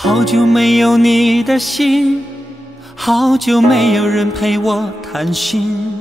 好久没有你的信，好久没有人陪我谈心，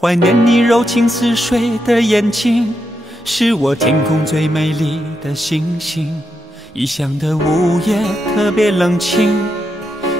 怀念你柔情似水的眼睛，是我天空最美丽的星星。异乡的午夜特别冷清，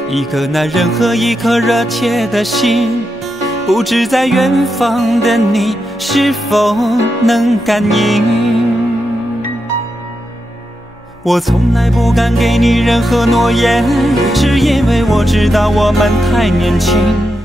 一个男人和一颗热切的心，不知在远方的你是否能感应。我从来不敢给你任何诺言，是因为我知道我们太年轻。